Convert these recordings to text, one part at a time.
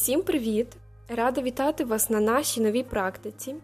Всім привіт! Рада вітати вас на нашій новій практиці.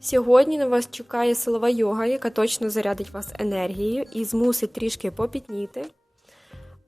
Сьогодні на вас чекає силова йога, яка точно зарядить вас енергією і змусить трішки попітніти.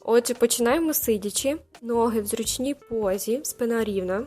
Отже, починаємо сидячи, ноги в зручній позі, спина рівна.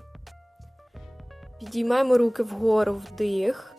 Підіймаємо руки вгору вдих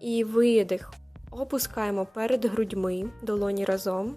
і видих. Опускаємо перед грудьми долоні разом.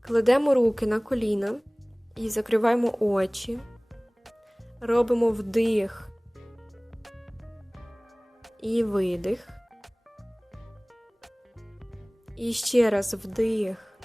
Кладемо руки на коліна і закриваємо очі. Робимо вдих і видих. І ще раз вдих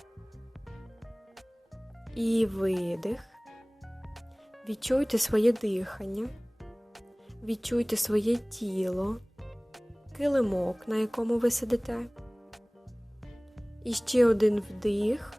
і видих. Відчуйте своє дихання, відчуйте своє тіло, килимок, на якому ви сидите. І ще один вдих.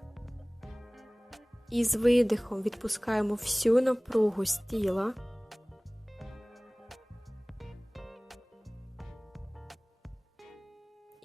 І з видихом відпускаємо всю напругу з тіла.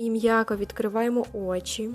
І м'яко відкриваємо очі,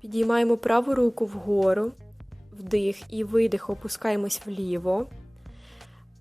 підіймаємо праву руку вгору, вдих і видих, опускаємось вліво.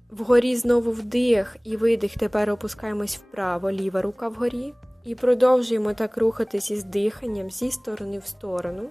Вгорі знову вдих і видих, тепер опускаємось вправо, ліва рука вгорі. І продовжуємо так рухатись із диханням зі сторони в сторону.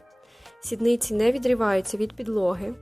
Сідниці не відриваються від підлоги.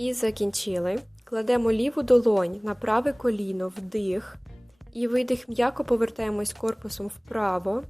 І закінчили. Кладемо ліву долонь на праве коліно вдих. І видих м'яко повертаємось корпусом вправо.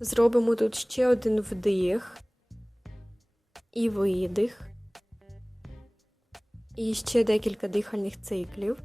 Зробимо тут ще один вдих і видих. І ще декілька дихальних циклів.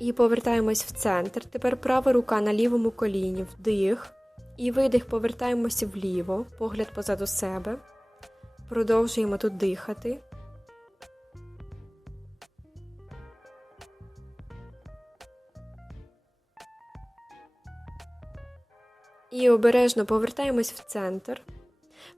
І повертаємось в центр. Тепер права рука на лівому коліні вдих. І видих, повертаємося вліво, погляд позаду себе. Продовжуємо тут дихати. І обережно повертаємось в центр.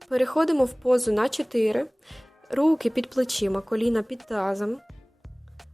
Переходимо в позу на 4. Руки під плечима, коліна під тазом.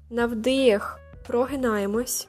На вдих прогинаємось.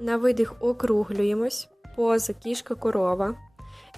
На видих округлюємось. Поза кішка корова.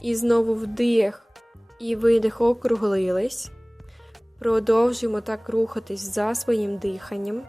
І знову вдих і видих округлились. Продовжуємо так рухатись за своїм диханням.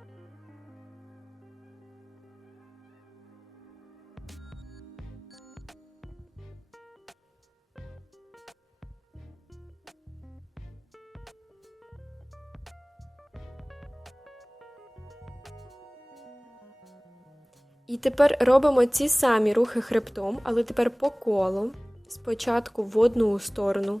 І тепер робимо ці самі рухи хребтом, але тепер по колу. Спочатку в одну сторону.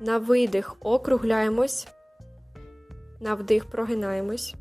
На видих округляємось, на вдих прогинаємось.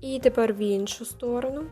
І тепер в іншу сторону.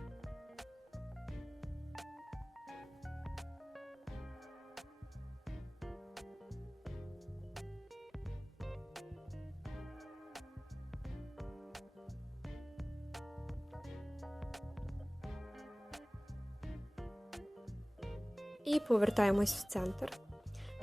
І повертаємось в центр.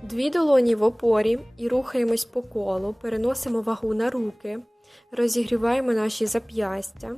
Дві долоні в опорі і рухаємось по колу, переносимо вагу на руки, розігріваємо наші зап'ястя.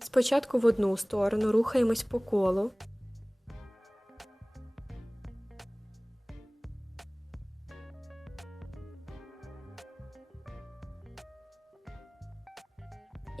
Спочатку в одну сторону рухаємось по колу.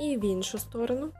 І в іншу сторону.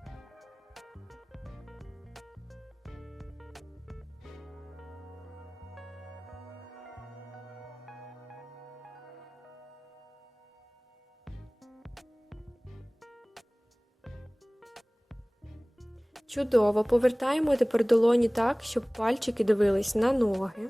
Чудово, повертаємо тепер долоні так, щоб пальчики дивились на ноги.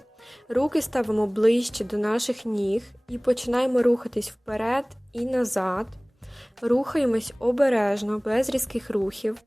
Руки ставимо ближче до наших ніг і починаємо рухатись вперед і назад. Рухаємось обережно, без різких рухів.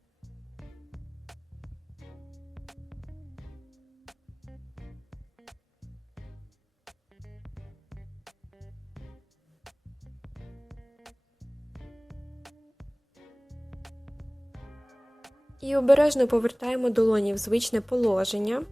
І обережно повертаємо долоні в звичне положення.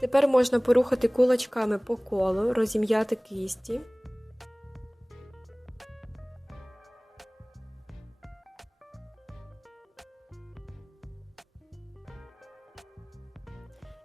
Тепер можна порухати кулачками по колу, розім'яти кисті.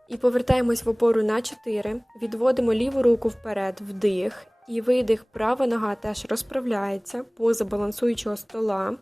І повертаємось в опору на 4. Відводимо ліву руку вперед, вдих. І видих, права нога теж розправляється поза балансуючого стола.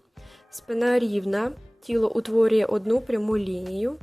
Спина рівна, тіло утворює одну пряму лінію.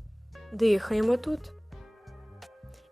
Дихаємо тут.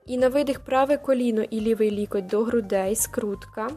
І на видих праве коліно і лівий лікоть до грудей, скрутка.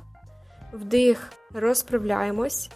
Вдих, розправляємось.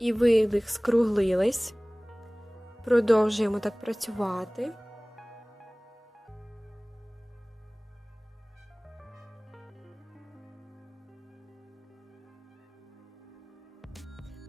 І видих, скруглились. Продовжуємо так працювати.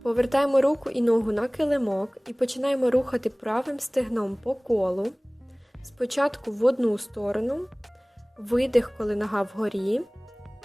Повертаємо руку і ногу на килимок і починаємо рухати правим стегном по колу. Спочатку в одну сторону, видих, коли нога вгорі,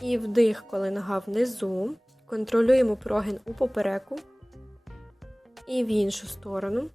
і вдих, коли нога внизу. Контролюємо прогин у попереку і в іншу сторону.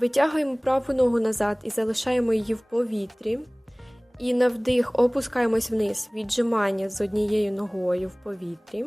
Витягуємо праву ногу назад і залишаємо її в повітрі. І на вдих опускаємось вниз, віджимання з однією ногою в повітрі.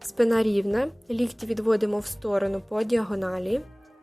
Спина рівна, лікті відводимо в сторону по діагоналі.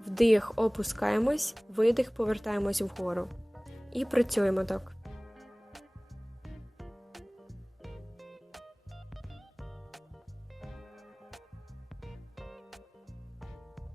Вдих, опускаємось, видих, повертаємось вгору. І працюємо так.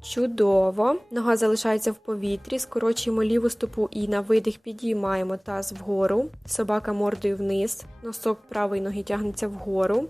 Чудово. Нога залишається в повітрі. Скорочуємо ліву стопу і на видих підіймаємо таз вгору. Собака мордою вниз. Носок правої ноги тягнеться вгору.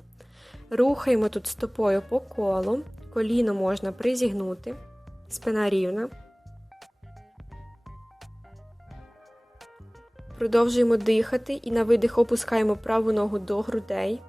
Рухаємо тут стопою по колу. Коліно можна призігнути. Спина рівна. Продовжуємо дихати і на видих опускаємо праву ногу до грудей.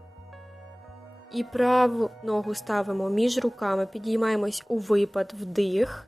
І праву ногу ставимо між руками, підіймаємось у випад вдих,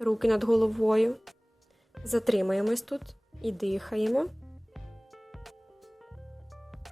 руки над головою. Затримаємось тут і дихаємо.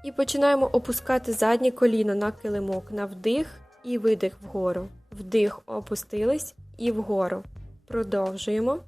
І починаємо опускати заднє коліно на килимок на вдих і видих вгору. Вдих, опустились і вгору. Продовжуємо.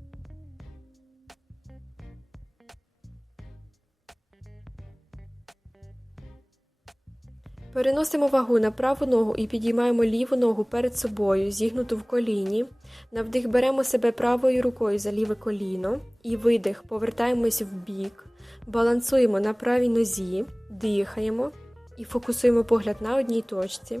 Переносимо вагу на праву ногу і підіймаємо ліву ногу перед собою, зігнуту в коліні. На вдих беремо себе правою рукою за ліве коліно і видих, повертаємось в бік, балансуємо на правій нозі, дихаємо і фокусуємо погляд на одній точці.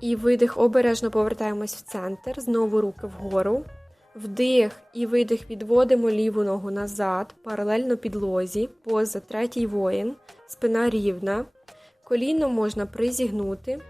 І видих обережно повертаємось в центр, знову руки вгору. Вдих і видих відводимо ліву ногу назад, паралельно підлозі, поза третій воїн, спина рівна. Коліно можна призігнути.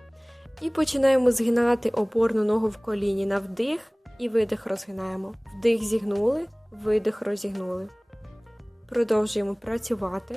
І починаємо згинати опорну ногу в коліні на вдих і видих розгинаємо. Вдих зігнули, видих розігнули. Продовжуємо працювати.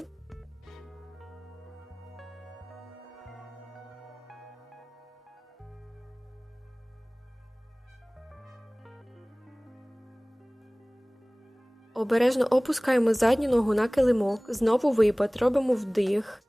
Обережно опускаємо задню ногу на килимок, знову випад, робимо вдих.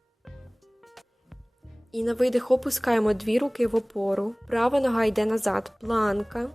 І на видих опускаємо дві руки в опору. Права нога йде назад, планка.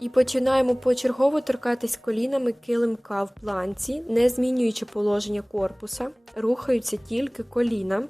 І починаємо почергово торкатись колінами килимка в планці, не змінюючи положення корпуса. Рухаються тільки коліна.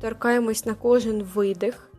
Торкаємось на кожен видих.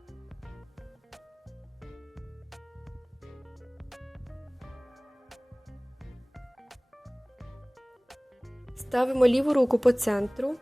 Ставимо ліву руку по центру,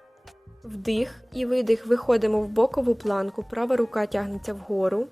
вдих і видих. Виходимо в бокову планку, права рука тягнеться вгору.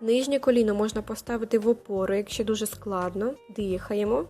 Нижнє коліно можна поставити в опору, якщо дуже складно. Дихаємо.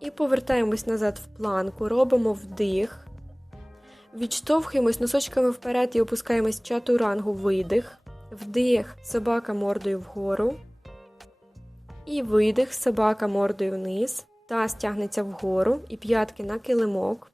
І повертаємось назад в планку, робимо вдих. Відштовхуємось носочками вперед і опускаємось в чатурангу видих. Вдих, собака мордою вгору. І видих, собака мордою вниз. Таз тягнеться вгору і п'ятки на килимок.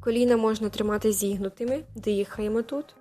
Коліна можна тримати зігнутими. Дихаємо тут.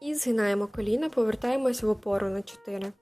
І згинаємо коліна, повертаємось в опору на 4.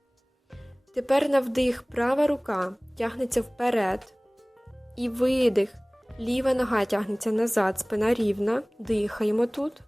Тепер на вдих права рука тягнеться вперед. І видих. Ліва нога тягнеться назад, спина рівна. Дихаємо тут.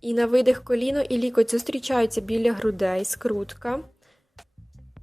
І на видих коліно і лікоть зустрічаються біля грудей, скрутка.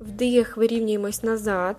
Вдих вирівнюємось назад.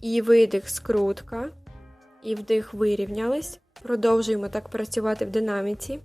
І видих скрутка. І вдих вирівнялись. Продовжуємо так працювати в динаміці.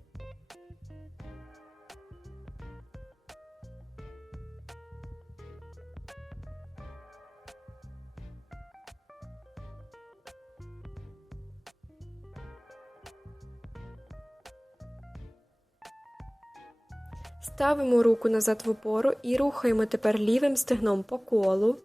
Ставимо руку назад в опору і рухаємо тепер лівим стегном по колу.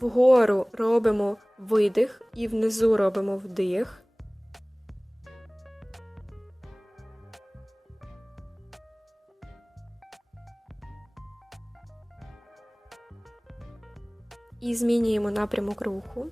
Вгору робимо видих і внизу робимо вдих. І змінюємо напрямок руху.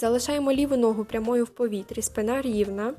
Залишаємо ліву ногу прямою в повітрі, спина рівна.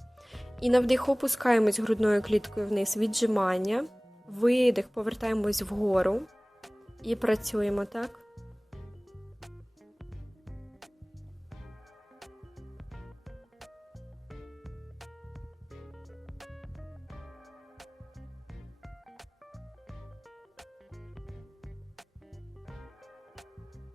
І на вдих опускаємось грудною кліткою вниз, віджимання. Видих, повертаємось вгору і працюємо так.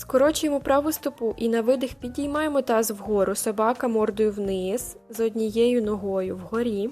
Скорочуємо праву стопу і на видих підіймаємо таз вгору, собака мордою вниз, з однією ногою вгорі.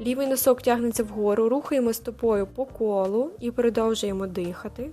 Лівий носок тягнеться вгору, рухаємо стопою по колу і продовжуємо дихати.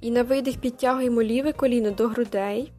І на видих підтягуємо ліве коліно до грудей.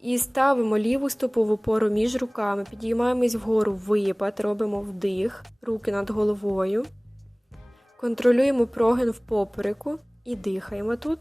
І ставимо ліву стопу в опору між руками, підіймаємось вгору випад, робимо вдих, руки над головою. Контролюємо прогин в попереку і дихаємо тут.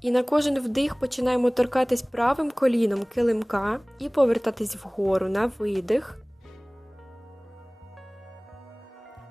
І на кожен вдих починаємо торкатись правим коліном килимка і повертатись вгору на видих.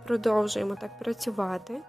Продовжуємо так працювати.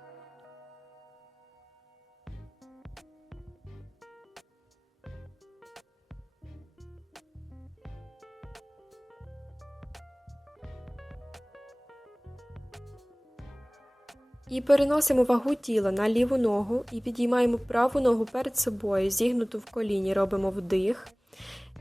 І переносимо вагу тіла на ліву ногу і підіймаємо праву ногу перед собою, зігнуту в коліні, робимо вдих.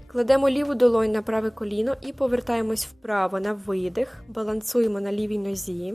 Кладемо ліву долонь на праве коліно і повертаємось вправо на видих, балансуємо на лівій нозі.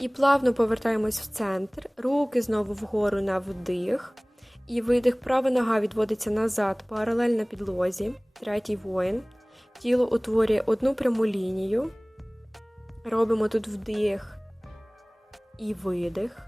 І плавно повертаємось в центр, руки знову вгору на вдих. І видих, права нога відводиться назад, паралельно підлозі. Третій воїн. Тіло утворює одну пряму лінію. Робимо тут вдих і видих.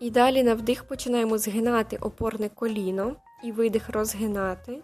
І далі на вдих починаємо згинати опорне коліно і видих розгинати.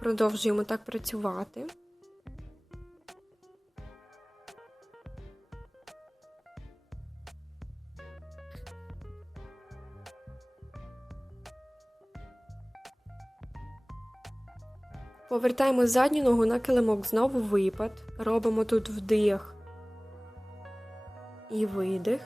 Продовжуємо так працювати. Повертаємо задню ногу на килимок, знову випад. Робимо тут вдих і видих.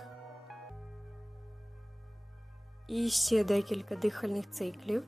І ще декілька дихальних циклів.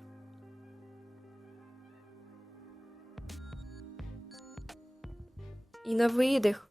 І на видих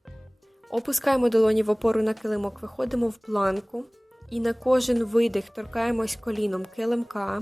опускаємо долоні в опору на килимок, виходимо в планку. І на кожен видих торкаємось коліном килимка.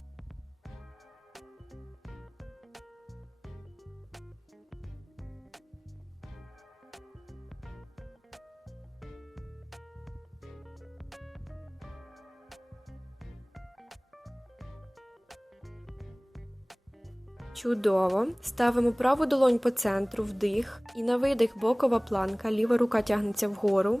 Чудово. Ставимо праву долонь по центру, вдих. І на видих бокова планка. Ліва рука тягнеться вгору.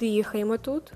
Дихаємо тут.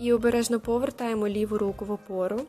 І обережно повертаємо ліву руку в опору.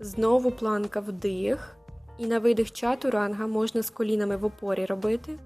Знову планка вдих. І на видих чатуранга можна з колінами в опорі робити.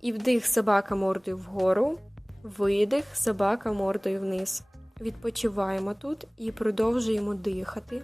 І вдих собака мордою вгору, видих собака мордою вниз. Відпочиваємо тут і продовжуємо дихати.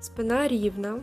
Спина рівна.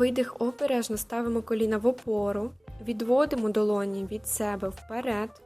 Видих обережно ставимо коліна в опору, відводимо долоні від себе вперед,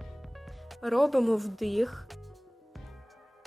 робимо вдих.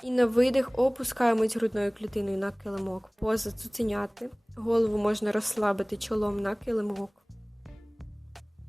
І на видих опускаємось грудною клітиною на килимок, поза цуценяти. Голову можна розслабити чолом на килимок.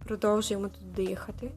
Продовжуємо тут дихати.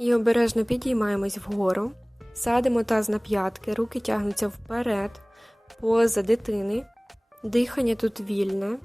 І обережно підіймаємось вгору, садимо таз на п'ятки, руки тягнуться вперед, поза дитини. Дихання тут вільне.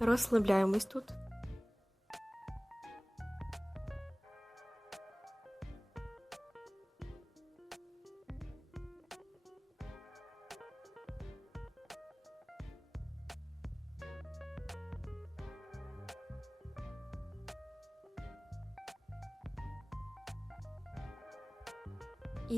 Розслабляємось тут.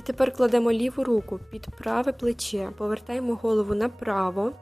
Тепер кладемо ліву руку під праве плече, повертаємо голову направо,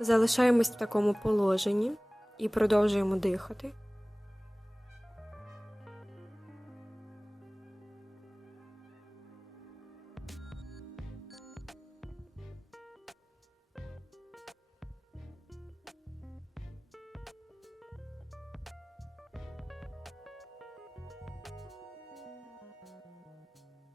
залишаємось в такому положенні і продовжуємо дихати.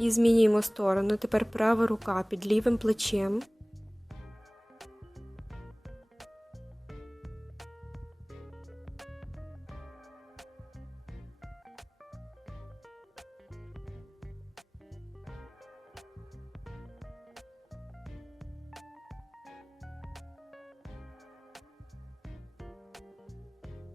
І змінюємо сторону. Тепер права рука під лівим плечем.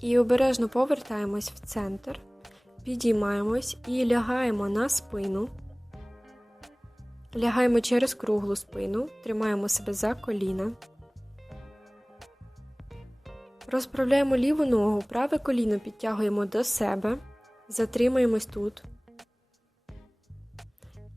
І обережно повертаємось в центр. Підіймаємось і лягаємо на спину. Лягаємо через круглу спину, тримаємо себе за коліна. Розправляємо ліву ногу, праве коліно підтягуємо до себе, затримаємось тут.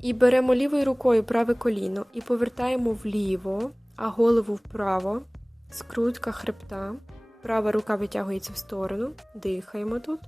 І беремо лівою рукою праве коліно і повертаємо вліво, а голову вправо, скрутка хребта. Права рука витягується в сторону, дихаємо тут.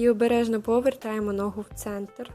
І обережно повертаємо ногу в центр.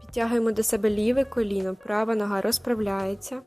Підтягуємо до себе ліве коліно, права нога розправляється.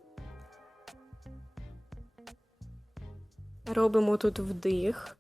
Робимо тут вдих.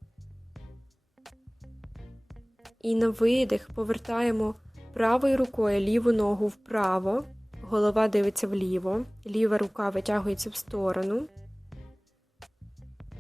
І на видих повертаємо правою рукою ліву ногу вправо, голова дивиться вліво, ліва рука витягується в сторону.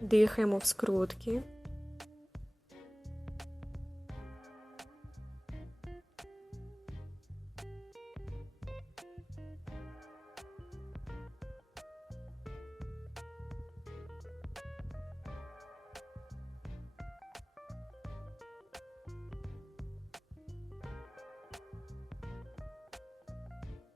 Дихаємо в скрутки.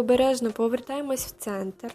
Обережно повертаємось в центр,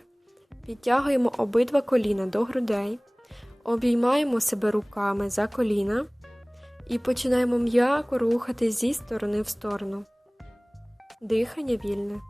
підтягуємо обидва коліна до грудей, обіймаємо себе руками за коліна І починаємо м'яко рухати зі сторони в сторону. Дихання вільне.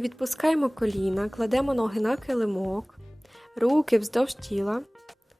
Відпускаємо коліна, кладемо ноги на килимок, руки вздовж тіла,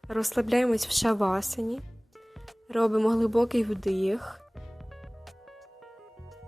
розслабляємось в шавасані, робимо глибокий вдих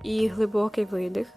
і глибокий видих.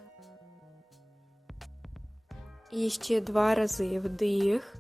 І ще два рази вдих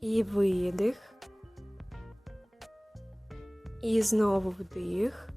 і видих. І знову вдих.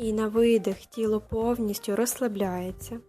І на видих тіло повністю розслабляється,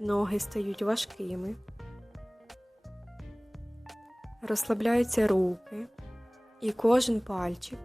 ноги стають важкими, розслабляються руки. І кожен пальчик,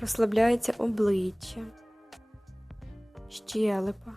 розслабляється обличчя, щелепа,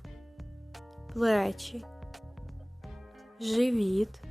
плечі, живіт.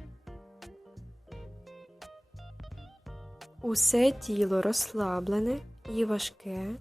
Усе тіло розслаблене і важке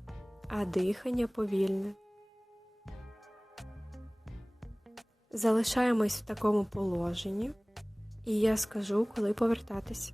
а дихання повільне. Залишаємось в такому положенні, і я скажу, коли повертатись.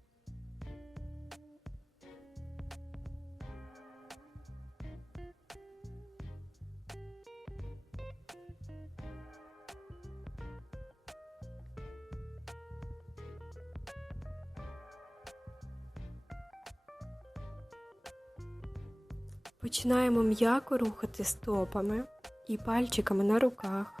Починаємо м'яко рухати стопами і пальчиками на руках.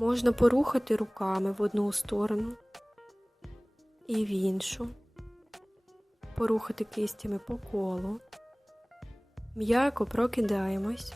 Можна порухати руками в одну сторону і в іншу, порухати кистями по колу. М'яко прокидаємось,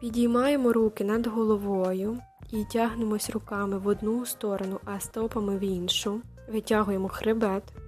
підіймаємо руки над головою і тягнемось руками в одну сторону, а стопами в іншу. Витягуємо хребет.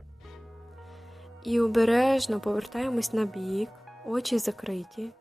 І обережно повертаємось на бік, очі закриті.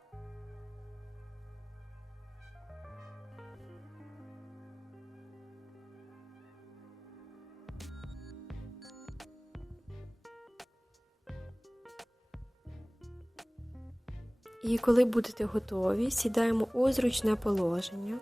І коли будете готові, сідаємо у зручне положення,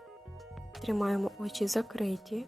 тримаємо очі закриті.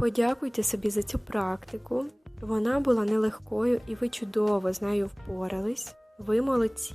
Подякуйте собі за цю практику. Вона була нелегкою і ви чудово з нею впорались. Ви молодці.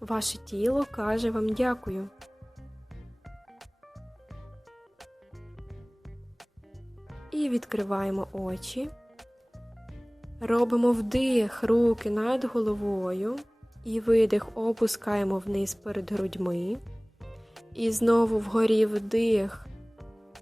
Ваше тіло каже вам дякую. І відкриваємо очі. Робимо вдих руки над головою. І видих опускаємо вниз перед грудьми. І знову вгорі вдих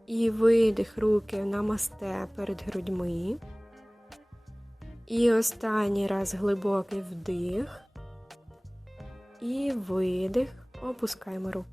і видих руки намасте перед грудьми. І останній раз глибокий вдих. І видих. Опускаємо руки.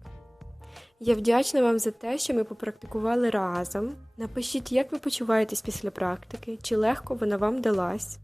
Я вдячна вам за те, що ми попрактикували разом. Напишіть, як ви почуваєтесь після практики, чи легко вона вам далась.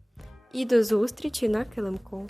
І до зустрічі на килимку.